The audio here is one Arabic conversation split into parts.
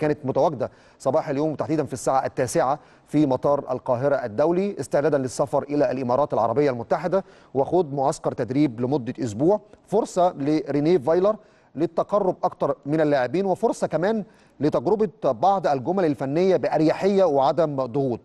كانت متواجدة صباح اليوم وتحديدا في الساعة التاسعة في مطار القاهرة الدولي استعدادا للسفر إلى الإمارات العربية المتحدة وخوض معسكر تدريب لمدة أسبوع فرصة لرينيه فايلر للتقرب أكتر من اللاعبين وفرصة كمان لتجربة بعض الجمل الفنية بأريحية وعدم ضغوط.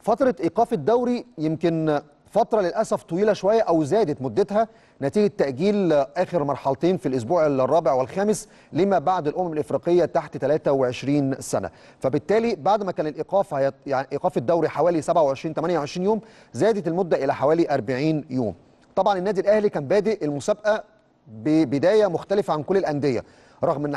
فترة إيقاف الدوري يمكن فترة للأسف طويلة شوية أو زادت مدتها نتيجة تأجيل آخر مرحلتين في الأسبوع الرابع والخامس لما بعد الأمم الإفريقية تحت 23 سنة. فبالتالي بعد ما كان الإيقاف يعني إيقاف الدوري حوالي 27 28 يوم زادت المدة إلى حوالي 40 يوم. طبعا النادي الأهلي كان بادئ المسابقة ببداية مختلفة عن كل الأندية. رغم إن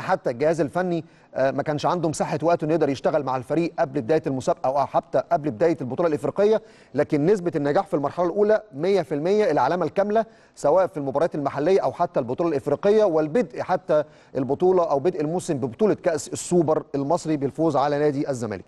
حتى الجهاز الفني آه، ما كانش عنده مساحة وقت إنه يقدر يشتغل مع الفريق قبل بداية المسابقه أو حتى قبل بداية البطولة الإفريقية. لكن نسبة النجاح في المرحلة الأولى 100% العلامه الكاملة سواء في المباريات المحلية أو حتى البطولة الإفريقية. والبدء حتى البطولة أو بدء الموسم ببطولة كأس السوبر المصري بالفوز على نادي الزمالك.